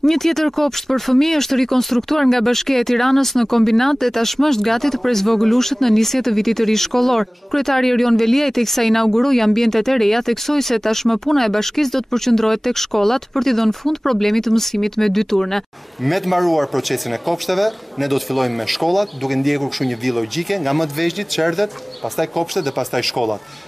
Një tjetër kopsht për fëmijë është rikonstruktuar nga Bashkia e Tiranës në Kombinat dhe tashmë është gati të presë vogëlushët në nisje të vitit të ri shkollor. Kryetari Erion Veliaj teksa inauguroi ambientet e reja theksoi se tashmë puna e bashkisë do të përqendrohet tek shkollat për t'i dhënë fund problemit të mësimit me dy turne. Me të mbaruar procesin e kopshteve, ne do të fillojmë me shkollat, duke ndjekur kështu një vijë logjike nga më të vegjlit, çerdhet, pastaj kopshtet dhe pastaj shkollat.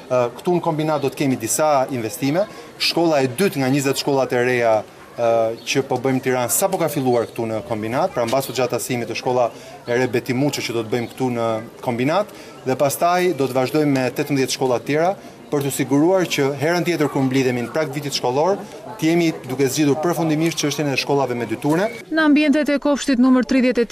Këtu në Kombinat do të kemi disa investime, shkolla e dytë nga 20 shkollat e reja që po bëjmë në Tiranë sapo ka filluar këtu në Kombinat, pra mbas u gjatasimit te shkolla e re Beti Muço që do të bëjmë këtu në Kombinat dhe pastaj do të vazhdojmë me 18 shkolla të tjera për të siguruar që herën tjetër kur mblidhemi në prag të vitit shkollor Të jemi duke zgjidhur përfundimisht çështjen e shkollave me dy turne. Në ambientet e kopshtit numër tridhjetë e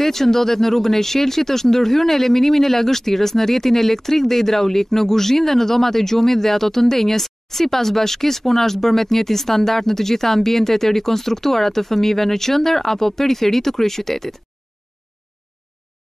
tetë që ndodhet në rrugën e Qelqit është ndërhyrë në eleminimin e lagështirës në rrjetin elektrik dhe hidraulik, në guzhinë dhe në dhomat e gjumit dhe ato të ndenjes. Sipas bashkisë, puna është bërë me të njëjtin standard në të gjitha ambientet e rikonstruktuara të fëmijëve në qendër apo periferi të kryeqytetit.